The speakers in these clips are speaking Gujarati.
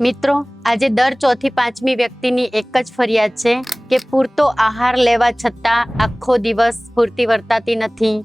મિત્રો, આજે દર ચોથી પાંચમી વ્યક્તિની એક જ ફરિયાદ છે કે પૂરતો આહાર લેવા છતાં આખો દિવસ પૂરતી વર્તાતી નથી.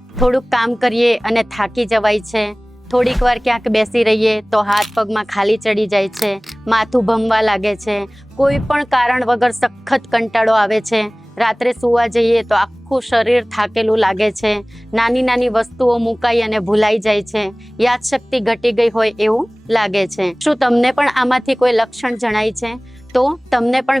થોડુંક કામ કરીએ અને થાકી જવાય છે. થોડીક વાર ક્યાંક બેસી રહીએ તો હાથ પગમાં ખાલી ચડી જાય છે, માથું ભમવા લાગે છે. કોઈ પણ કારણ વગર સખત કંટાળો આવે છે. રાત્રે સૂવા જઈએ તો આખું શરીર થાકેલું લાગે છે. નાની નાની વસ્તુઓ મુકાઈ અને ભૂલાઈ જાય છે. યાદશક્તિ ઘટી ગઈ હોય એવું લાગે છે. શું તમને પણ આમાંથી કોઈ લક્ષણ જણાય છે? તો તમને પણ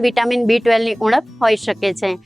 વિટામિન બી ટ્વેલ્વની ઉણપ હોઈ શકે છે.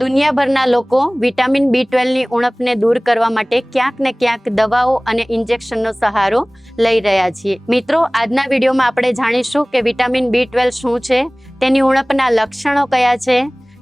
દુનિયાભરના લોકો વિટામિન બી ટ્વેલ્વની ઉણપને દૂર કરવા માટે ક્યાંક ને ક્યાંક દવાઓ અને ઇન્જેક્શનનો સહારો લઈ રહ્યા છીએ. મિત્રો, આજના વિડીયોમાં આપણે જાણીશું કે વિટામિન બી ટ્વેલ્વ શું છે, તેની ઉણપના લક્ષણો કયા છે,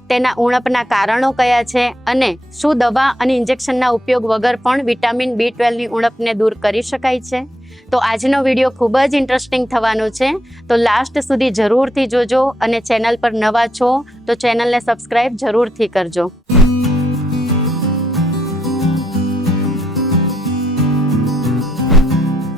તેના ઉણપના કારણો કયા છે અને શું દવા અને ઇન્જેક્શનના ઉપયોગ વગર પણ વિટામિન બી ટ્વેલ્વની ઉણપને દૂર કરી શકાય છે. તો આજનો વીડિયો ખૂબ જ ઇન્ટરેસ્ટિંગ થવાનો છે. તો લાસ્ટ સુધી જરૂરથી જોજો અને ચેનલ પર નવા છો, તો ચેનલને સબસ્ક્રાઇબ જરૂરથી કરજો.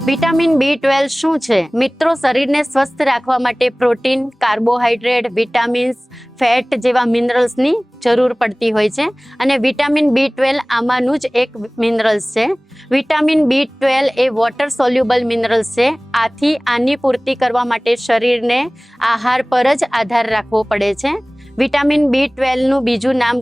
વિટામિન બી ટ્વેલ્વ શું છે? મિત્રો, શરીરને સ્વસ્થ રાખવા માટે પ્રોટીન, કાર્બોહાઈડ્રેટ, વિટામિન્સ, ફેટ જેવા મિનરલ્સની જરૂર પડતી હોય છે. અને વિટામિન બી ટ્વેલ્વ આમાંનું જ એક મિનરલ્સ છે. વિટામિન બી ટ્વેલ્વ એ વોટર સોલ્યુબલ મિનરલ્સ છે. આથી આની પૂર્તિ કરવા માટે શરીરને આહાર પર જ આધાર રાખવો પડે છે. વિટામિન બી ટ્વેલ્વનું બીજું નામ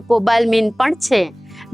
કોબાલમિન પણ છે.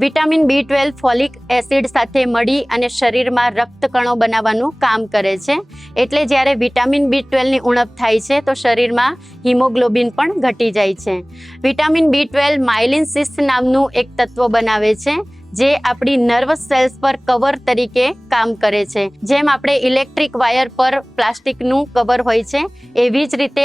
Vitamin B twelve, folic acid સાથે મળી અને શરીરમાં રક્તકણો બનાવવાનું કામ કરે છે. એટલે જ્યારે વિટામિન બી ટ્વેલ્વની ઉણપ થાય છે, તો શરીરમાં હિમોગ્લોબિન પણ ઘટી જાય છે. વિટામિન બી ટ્વેલ્વ માઇલિન સિસ નામનું એક તત્વ બનાવે છે. જે આપણી નર્વસ સેલ્સ પર કવર તરીકે કામ કરે છે. જેમ આપણે ઇલેક્ટ્રિક વાયર પર પ્લાસ્ટિકનું કવર હોય છે, એવી જ રીતે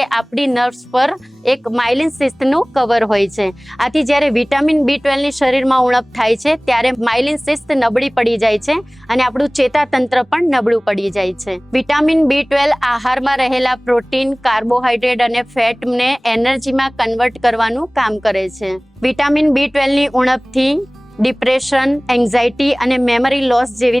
આપણી નર્વ્સ પર એક માઇલિન શિસ્તનું કવર હોય છે. આથી જ્યારે વિટામિન બી ટ્વેલ્વની શરીરમાં ઉણપ થાય છે, ત્યારે માઇલિન શિસ્ત નબળી પડી જાય છે અને આપણું ચેતાતંત્ર પણ નબળું પડી જાય છે. વિટામિન બી ટ્વેલ્વ આહારમાં રહેલા પ્રોટીન કાર્બોહાઈડ્રેટ અને ફેટને એનર્જીમાં કન્વર્ટ કરવાનું કામ કરે છે. વિટામિન બી ટ્વેલ્વની ઉણપથી ડિપ્રેશન, એન્ઝાયટી અને મેમરી લોસ જેવી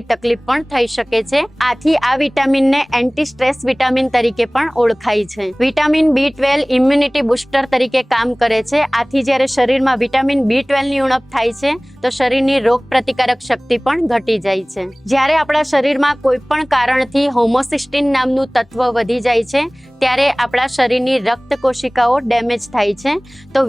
તકલીફ પણ થઈ શકે છે. આથી આ વિટામિનને એન્ટી સ્ટ્રેસ વિટામિન તરીકે પણ ઓળખાય છે. Vitamin B twelve immunity booster તરીકે કામ કરે છે. આથી જ્યારે શરીરમાં વિટામિન બી ટ્વેલ્વની ઉણપ થાય છે, તો શરીરની રોગ પ્રતિકારક શક્તિ પણ ઘટી જાય છે. જ્યારે આપણા શરીરમાં કોઈ પણ કારણથી હોમોસિસ્ટિન નામનું તત્વ વધી જાય છે ત્યારે આપણા શરીરની રક્ત કોશિકાઓ ડેમેજ થાય છે. તો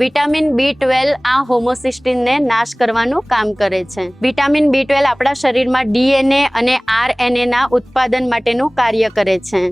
વિટામિન બી ટ્વેલ્વ આ હોમોસિસ્ટિનને નાશ કરવાનું કામ કરે છે. વિટામિન બી ટ્વેલ્વ આપણા શરીરમાં ડીએનએ અને આરએનએના ઉત્પાદન માટેનું કાર્ય કરે છે.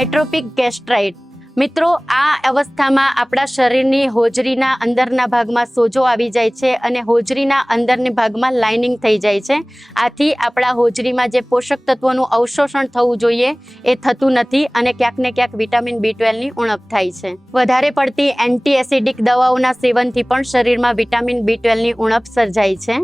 એટ્રોપિક ગેસ્ટ્રાઇટ મિત્રો, આ અવસ્થામાં આપણા શરીરની હોજરીના અંદરના ભાગમાં સોજો આવી જાય છે અને હોજરીના અંદરની ભાગમાં લાઇનિંગ થઈ જાય છે. આથી આપણા હોજરીમાં જે પોષક તત્વોનું અવશોષણ થવું જોઈએ એ થતું નથી અને ક્યાંક ક્યાંક વિટામિન બી ટ્વેલ્વની ઉણપ થાય છે. વધારે પડતી એન્ટી એસિડિક દવાઓના સેવનથી પણ શરીરમાં વિટામિન બી ટ્વેલ્વની ઉણપ સર્જાય છે.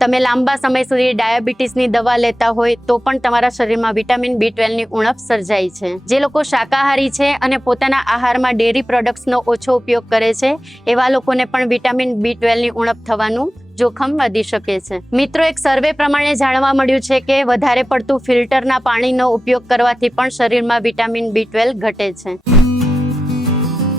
તમે લાંબા સમય સુધી ડાયાબિટીસની દવા લેતા હોય તો પણ તમારા શરીરમાં વિટામિન બી ટ્વેલ્વની ઉણપ સર્જાય છે. જે લોકો શાકાહારી છે અને પોતાના આહારમાં ડેરી પ્રોડક્ટ્સનો ઓછો ઉપયોગ કરે છે, એવા લોકોને પણ વિટામિન બી ટ્વેલ્વની ઉણપ થવાનું જોખમ વધી શકે છે. મિત્રો, એક સર્વે પ્રમાણે જાણવા મળ્યું છે કે વધારે પડતું ફિલ્ટરના પાણીનો ઉપયોગ કરવાથી પણ શરીરમાં વિટામિન બી ટ્વેલ્વ ઘટે છે.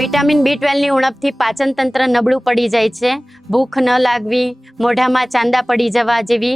વિટામિન બી ટ્વેલ્વની ઉણપથી પાચન તંત્ર નબળું પડી જાય છે. ભૂખ ન લાગવી, મોઢામાં ચાંદા પડી જવા જેવી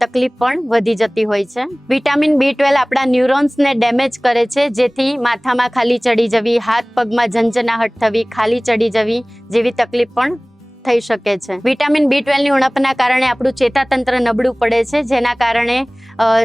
તકલીફ પણ વધી જતી હોય છે. વિટામિન બી ટ્વેલ્વ આપણા ન્યુરોન્સને ડેમેજ કરે છે, જેથી માથામાં ખાલી ચડી જવી, હાથ પગમાં ઝંઝનાહટ થવી, ખાલી ચડી જવી જેવી તકલીફ પણ થઈ શકે છે. વિટામિન બી ટ્વેલ્વની ઉણપના કારણે આપણું ચેતાતંત્ર નબળું પડે છે, જેના કારણે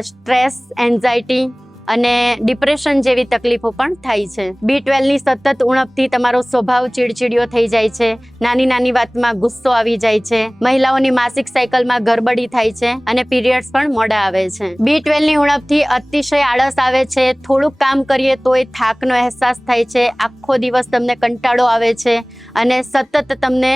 સ્ટ્રેસ, એન્ઝાયટી અને ડિપ્રેશન જેવી તકલીફો પણ થાય છે. બી ટ્વેલ્વની સતત ઉણપથી તમારો સ્વભાવ ચીડચીડિયો થઈ જાય છે. નાની નાની વાતમાં ગુસ્સો આવી જાય છે. મહિલાઓની માસિક સાયકલમાં ગરબડી થાય છે અને પીરિયડ્સ પણ મોડા આવે છે. બી ટ્વેલ્વની ઉણપથી અતિશય આળસ આવે છે. થોડુંક કામ કરીએ તોય થાકનો અહેસાસ થાય છે. આખો દિવસ તમને કંટાળો આવે છે અને સતત તમને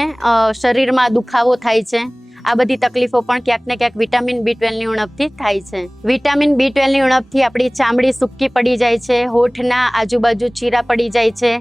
શરીરમાં દુખાવો થાય છે. આ બધી તકલીફો પણ ક્યાંક ને ક્યાંક વિટામિન બી ટ્વેલ્વની ઉણપથી થાય છે. વિટામિન બી ટ્વેલ્વની ઉણપથી આપણી ચામડી સૂકી પડી જાય છે, હોઠના આજુબાજુ ચીરા પડી જાય છે,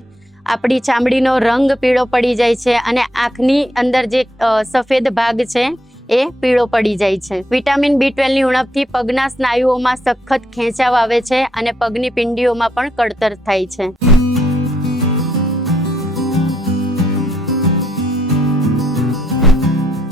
આપણી ચામડીનો રંગ પીળો પડી જાય છે અને આંખની અંદર જે સફેદ ભાગ છે એ પીળો પડી જાય છે. વિટામિન બી ટ્વેલ્વની ઉણપથી પગના સ્નાયુઓમાં સખત ખેંચાવ આવે છે અને પગની પિંડીઓમાં પણ કળતર થાય છે.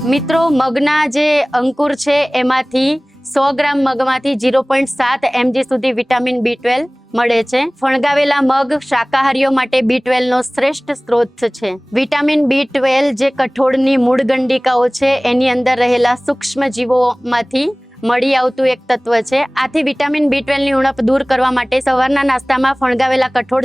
મિત્રો, મગના જે અંકુર છે, એમાંથી સો ગ્રામ મગમાંથી ઝીરો પોઈન્ટ સાત એમજી સુધી વિટામિન બી ટ્વેલ્વ મળે છે. ફણગાવેલા મગ શાકાહારીઓ માટે બી ટ્વેલ્વ નો શ્રેષ્ઠ સ્ત્રોત છે. વિટામિન બી ટ્વેલ્વ જે કઠોળની મૂળ ગંડિકાઓ છે, એની અંદર રહેલા સૂક્ષ્મ જીવોમાંથી મળી આવતું એક તત્વ છે. આથી વિટામિન બી ટ્વેલ્વની ઉણપ દૂર કરવા માટે સવારના નાસ્તામાં ફણગાવેલા કઠોળ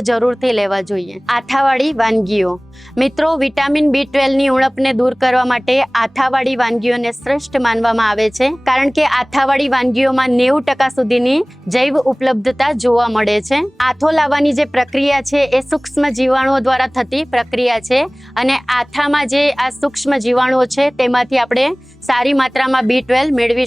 જરૂરથી લેવા જોઈએ. આથાવાળી વાનગીઓ. મિત્રો, વિટામિન બી ટ્વેલ્વની ઉણપને દૂર કરવા માટે આથાવાળી વાનગીઓને શ્રેષ્ઠ માનવામાં આવે છે, કારણ કે આથાવાળી વાનગીઓમાં નેવું ટકા સુધીની જૈવ ઉપલબ્ધતા જોવા મળે છે. આથો લાવવાની જે પ્રક્રિયા છે એ સૂક્ષ્મ જીવાણુઓ દ્વારા થતી પ્રક્રિયા છે અને આથામાં જે આ સૂક્ષ્મ જીવાણુઓ છે તેમાંથી આપણે સારી માત્રામાં બી ટ્વેલ્વ મેળવી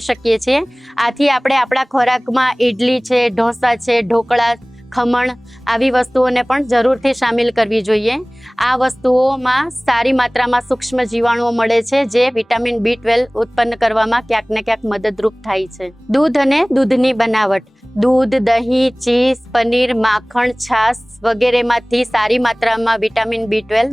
શકીએ છીએ. આથી આપણે આપણા ખોરાકમાં ઇડલી છે, ઢોસા છે, ઢોકળા, ખમણ આવી વસ્તુઓને પણ જરૂરથી સામેલ કરવી જોઈએ. આ વસ્તુઓમાં સારી માત્રામાં સૂક્ષ્મ જીવાણુઓ મળે છે, જે વિટામિન બી ટ્વેલ્વ ઉત્પન્ન કરવામાં ક્યાંક ને ક્યાંક મદદરૂપ થાય છે. દૂધ અને દૂધની બનાવટ. દૂધ, દહીં, ચીઝ, પનીર, માખણ, છાશ વગેરેમાંથી સારી માત્રામાં વિટામિન બી ટ્વેલ્વ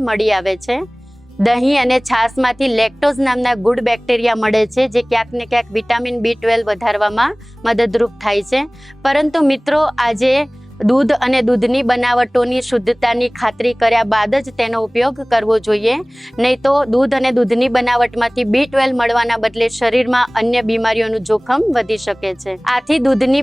મળી આવે છે. દહીં અને છાશમાંથી લેક્ટોઝ નામના ગુડ બેક્ટેરિયા મળે છે, જે ક્યાંક ને ક્યાંક વિટામિન બી ટ્વેલ્વ વધારવામાં મદદરૂપ થાય છે. પરંતુ મિત્રો, આજે દૂધ અને દૂધની બનાવટોની શુદ્ધતાની ખાતરી કર્યા બાદ જ તેનો ઉપયોગ કરવો જોઈએ. નહીં તો દૂધ અને દૂધની બનાવટમાંથી બી ટ્વેલ્વ મળવાના બદલે શરીરમાં અન્ય બીમારીઓનું જોખમ વધી શકે છે. આથી દૂધની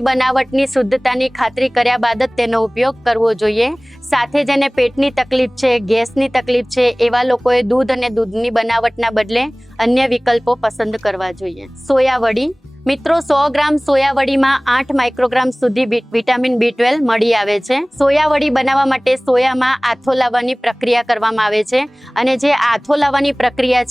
બનાવટની શુદ્ધતાની ખાતરી કર્યા બાદ જ તેનો ઉપયોગ કરવો જોઈએ. સાથે જેને પેટની તકલીફ છે, ગેસની તકલીફ છે, એવા લોકોએ દૂધ અને દૂધની બનાવટના બદલે અન્ય વિકલ્પો પસંદ કરવા જોઈએ. સોયાવડી મિત્રો, સો ગ્રામ સોયાવડીમાં આઠ માઇક્રોગ્રામ સુધી વિટામિન બી ટ્વેલ્વ મળી આવે છે. સોયાવડી બનાવવા માટે સોયામાં આથો લાવવાની પ્રક્રિયા કરવામાં આવે છે અને જે આથો લાવવાની પ્રક્રિયા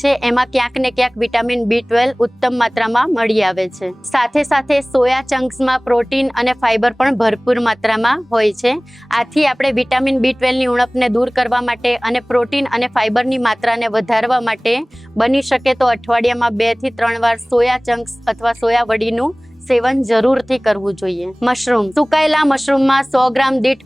છે, એમાં ક્યાંક ને ક્યાંક વિટામિન બી ટ્વેલ્વ ઉત્તમ માત્રામાં મળી આવે છે. સાથે સાથે સોયા ચંક્સમાં પ્રોટીન અને ફાઇબર પણ ભરપૂર માત્રામાં હોય છે. આથી આપણે વિટામિન બી ટ્વેલ્વની ઉણપને દૂર કરવા માટે અને પ્રોટીન અને ફાઇબરની માત્રાને વધારવા માટે બની શકે તો અઠવાડિયામાં બેથી ત્રણ વાર સોયા ચંક્સ અથવા સોયા વડીનું સેવન જરૂરથી કરવું જોઈએ. મશરૂમ. સુકાયેલા મશરૂમમાં સો ગ્રામ દીઠ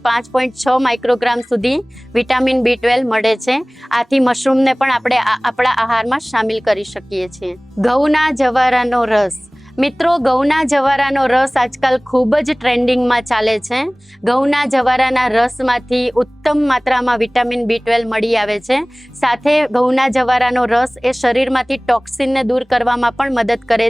પાંચ પોઈન્ટ છ માઇક્રોગ્રામ સુધી વિટામિન બી ટ્વેલ્વ મળે છે. આથી મશરૂમને પણ આપણે આપણા આહારમાં સામેલ કરી શકીએ છીએ. ઘઉંના જવારાનો રસ. મિત્રો, ઘઉંના જવારાનો રસ આજકાલ ખૂબ જ ટ્રેન્ડિંગમાં ચાલે છે. ઘઉંના જવારાના રસમાંથી ઉત્તમ માત્રામાં વિટામિન બી ટ્વેલ્વ મળી આવે છે. સાથે ઘઉંના જવારાનો રસ એ શરીરમાંથી ટોક્સિનને દૂર કરવામાં પણ મદદ કરે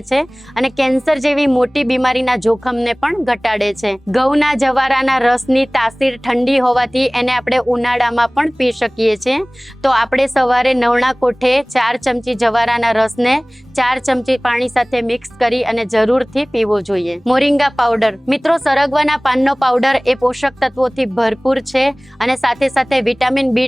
છે અને કેન્સર જેવી મોટી બીમારીના જોખમને પણ ઘટાડે છે. ઘઉંના જવારાના રસની તાસીર ઠંડી હોવાથી એને આપણે ઉનાળામાં પણ પી શકીએ છીએ. તો આપણે સવારે નવણા કોઠે ચાર ચમચી જવારાના રસને ચાર ચમચી પાણી સાથે મિક્સ કરી જરૂરથી પીવો જોઈએ. Moringa powder. મિત્રો, સરગવાના પાનનો પાવડર એ પોષક તત્વોથી ભરપૂર છે અને સાથે સાથે વિટામિન બી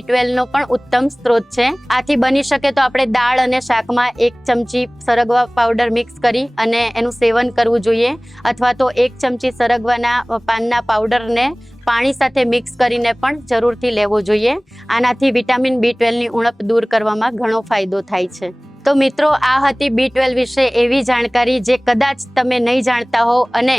ટ્વેલ્વનો પણ ઉત્તમ સ્ત્રોત છે. આથી બની શકે તો આપણે દાળ અને શાકમાં એક ચમચી સરગવા પાવડર મિક્સ કરી અને એનું સેવન કરવું જોઈએ. અથવા તો એક ચમચી સરગવાના પાનના પાવડરને પાણી સાથે મિક્સ કરીને પણ જરૂરથી લેવો જોઈએ. આનાથી વિટામિન બી ટ્વેલ્વની ઉણપ દૂર કરવામાં ઘણો ફાયદો થાય છે. તો મિત્રો, આ હતી બી ટ્વેલ્વ વિશે એવી જાણકારી જે કદાચ તમે નહીં જાણતા હો અને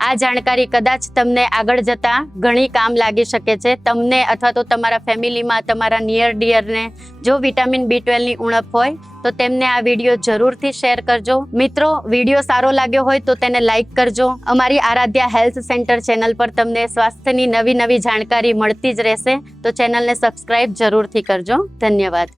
આ જાણકારી કદાચ તમને આગળ જતા ઘણી કામ લાગી શકે છે. તમને અથવા તો તમારા ફેમિલીમાં, તમારા નિયર ડિયરને જો વિટામિન બી ટ્વેલ્વની ઉણપ હોય, તો તેમને આ વીડિયો જરૂરથી શેર કરજો. મિત્રો, વીડિયો સારો લાગ્યો હોય તો તેને લાઇક કરજો. અમારી આરાધ્યા હેલ્થ સેન્ટર ચેનલ પર તમને સ્વાસ્થ્યની નવી નવી જાણકારી મળતી જ રહેશે. તો ચેનલને સબસ્ક્રાઇબ જરૂરથી કરજો. ધન્યવાદ.